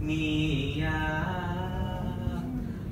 நீயா.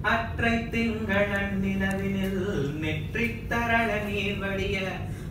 அற்றை திங்களன் நிலவினில் நெற்றி தரள நீர் வடிய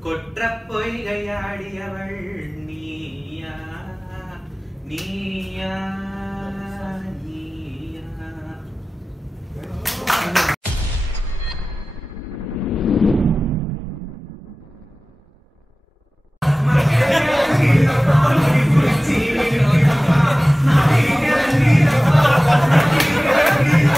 கொற்ற பொய்கையாடியவள் நீயா. நீயா.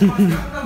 嗯 嗯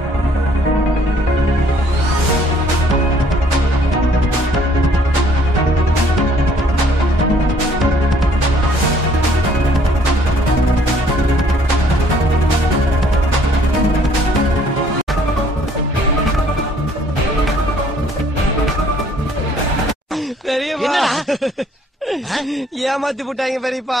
ஏமாத்தி போட்டாங்க பெரியப்பா.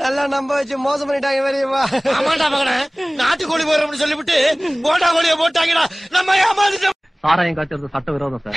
நல்லா நம்ப வச்சு மோசம் பண்ணிட்டாங்க பெரியப்பா. ஆமாண்டா மகனே. நாட்டுக்கோழி போறோம்னு சொல்லிவிட்டு போட்டா கோழிய போட்டாங்கடா. நம்ம ஏமாந்துட்டோம் சாராயம் காய்ச்சறது சட்ட விரோதம் சார்.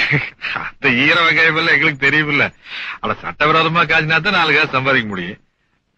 அந்த ஈர வகையெல்லாம் எங்களுக்கு தெரியுமில்ல ஆனா சட்டவிரோதமா காய்ச்சினா தான் நாலு காசு சம்பாதிக்க முடியும்.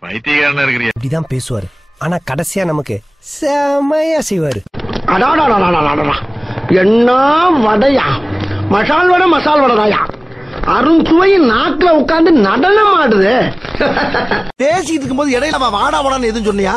பைத்தியக்காரனா இருக்கிறியா. இப்படிதான் பேசுவாரு. ஆனா கடைசியா நமக்கு செமையா செய்வாரு. அடாடாடாடாடாடா என்ன வடையா? மசால் வடை மசால் வடைதாயா? அருண்சுவை நாக்குல உட்கார்ந்து நடனம் ஆடுது பேசிட்டு இருக்கும்போது இடையில அவன் வாடா வாடான்னு எதுவும் சொன்னியா?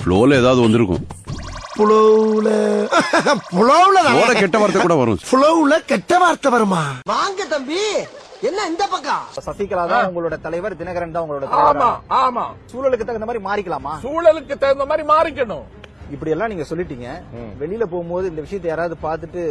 ஃப்ளோல ஏதாவது வந்திருக்கும். புலவுல புலவுல கெட்ட வார்த்தை கூட வரும். புலவுல கெட்ட வார்த்தை வருமா? வாங்க தம்பி. என்ன இந்த பக்கம்? சசிகலா தான் உங்களோட தலைவர் தினகரன் தான் உங்களோட ஆமா ஆமா. சூழலுக்கு தகுந்த மாதிரி மாறிக்கலாமா? சூழலுக்கு தகுந்த மாதிரி மாறிக்கணும். இப்படி எல்லாம் நீங்க சொல்லிட்டீங்க. வெளியில போகும்போது இந்த விஷயத்தை யாராவது பார்த்துட்டு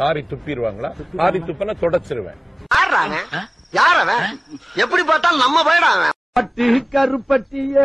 காரி துப்பிடுவாங்களா? காரி துப்பினா தொடச்சிருவேன். யார் அவன்? எப்படி பார்த்தாலும் நம்ம போயிடா அவன். பட்டி கருப்பட்டிய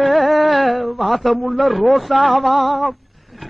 வாசமுள்ள ரோசாவா?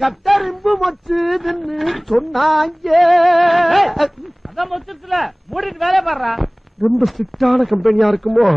கட்டரும்பு மச்சுதுன்னு சொன்னாங்க. அதான் மொத்தத்துல மூடிட்டு வேலை பாடுறா. ரொம்ப ஸ்ட்ரிக்டான கம்பெனியா இருக்குமோ?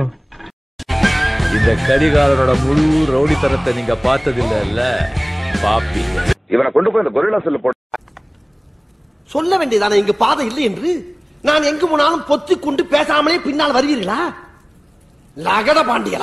இந்த கரிகாலனோட முழு ரவுடித்தனத்தை நீங்க பார்த்ததில்ல பாப்பீங்க. இவனை கொண்டு போய் அந்த கொரில்லா செல்ல போட்டு சொல்ல வேண்டியதானே இங்க பாதை இல்லை என்று? நான் எங்கு போனாலும் பொத்தி கொண்டு பேசாமலே பின்னால் வருவீர்களா? லகட பாண்டியா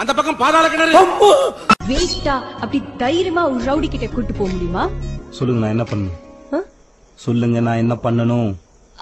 அந்த பக்கம் பாதாள கிணறு. வேஸ்டா அப்படி தைரியமா ஒரு ரவுடி கிட்ட கூட்டு போக முடியுமா? சொல்லுங்க நான் என்ன பண்ணணும்? சொல்லுங்க நான் என்ன பண்ணணும்?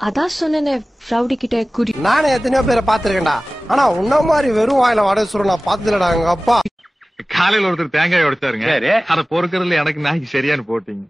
அதான் சொன்னேனே ரவுடி கிட்ட கூட்டி. நானே எத்தனையோ பேரை பாத்திருக்கேன்டா ஆனா உன்ன மாதிரி வெறும் வாயில வடை சுருள் நான் பார்த்ததுலடா எங்க அப்பா. காலையில ஒருத்தர் தேங்காய் உடைச்சாருங்க. அத பொறுக்கறதுல எனக்கு நாய்க்கு சரியானு போட்டீங்க.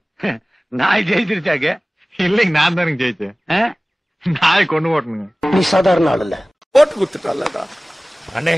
நாய் ஜெயிச்சிருச்சாக்க? இல்லைங்க நான் தானுங்க ஜெயிச்சேன். நாய் கொண்டு ஓட்டணுங்க. நீ சாதாரண ஆள் இல்ல போட்டு கொடுத்துட்டாலடா அண்ணே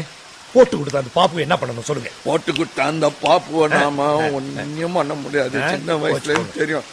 போட்டு கொடுத்த அந்த பாப்பு என்ன பண்ணணும் சொல்லுங்க. போட்டு கொடுத்த அந்த பாப்புவ நாம ஒன்னும் பண்ண முடியாது. சின்ன வயசுல தெரியும்.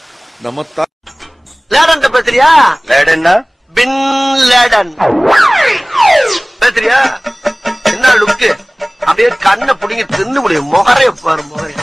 நம்ம லேடன் பேசுறியா? லேடன்னா? Bin Laden. பேசுறியா? என்ன லுக்கு? அப்படியே கண்ணை புடிங்க தின்னு முடியும். முகரைய பாரு முகரைய.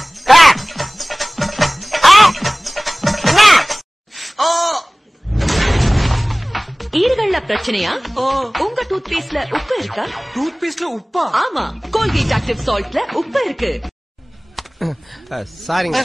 பிரச்சனையா? உங்க டூத் பேஸ்ட்ல உப்பு இருக்கா? டூத் பேஸ்ட்ல உப்பா? ஆமா. கோல்கேட் ஆக்டிவ் சால்ட்ல உப்பு இருக்கு. சாரிங்க.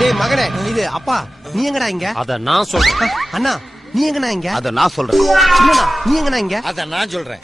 டேய் மகனே இது அப்பா நீ எங்கடா இங்க? அத நான் சொல்றேன் அண்ணா நீ எங்கடா இங்க? அத நான் சொல்றேன். சின்னண்ணா நீ எங்கடா இங்க? அத நான் சொல்றேன்.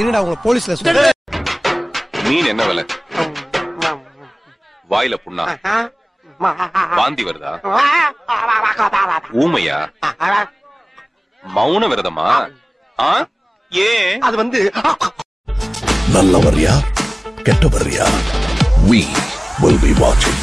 இருடா உங்களை போலீஸ்ல சொல்ல மீன் என்ன விலை? வாயில புண்ணா? வாந்தி வருதா? ஊமையா? மௌன விரதமா? ஏன் அது வந்து நல்லவரியா கெட்டவரியா? We will be watching.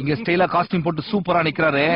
இங்க ஸ்டைலா காஸ்டியூம் போட்டு சூப்பரா நிக்கிறாரே.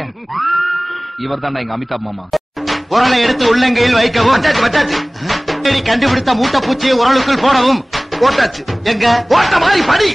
இவர் தான் எங்க அமிதாப் மாமா. உரலை எடுத்து உள்ளங்கையில் வைக்கவும். வச்சாச்சு வச்சாச்சு. தேடி கண்டுபிடித்த மூட்டை பூச்சியை உரலுக்குள் போடவும். போட்டாச்சு. எங்க? ஓட்ட மாதிரி படி.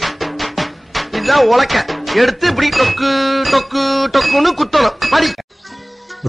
இதான் உலக்க. எடுத்து இப்படி டொக்கு டொக்கு டொக்குன்னு குத்தணும். படி.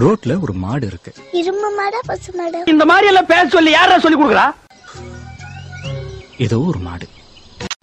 ரோட்ல ஒரு மாடு இருக்கு. இரும்பு மாடா பசு மாடா? இந்த மாதிரி எல்லாம் பேச சொல்லி யாரா சொல்லி கொடுக்குறா? ஏதோ ஒரு மாடு.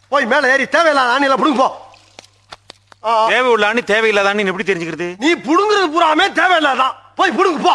போய் மேல ஏறி தேவையில்லாத ஆணியில புடுங்க போ. ஆ, தேவை உள்ள ஆணி தேவையில்லாதான்னு எப்படி தெரிஞ்சுக்கிறது? நீ புடுங்குறது பூராமே தேவையில்லாதான் போய் புடுங்க போ.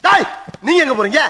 டாய் நீங்க எங்க போறீங்க?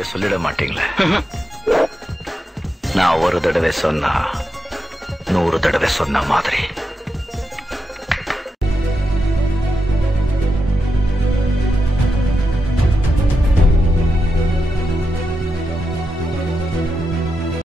வெளியில சொல்லிட மாட்டீங்களே. நான் ஒரு தடவை சொன்னா நூறு தடவை சொன்ன மாதிரி.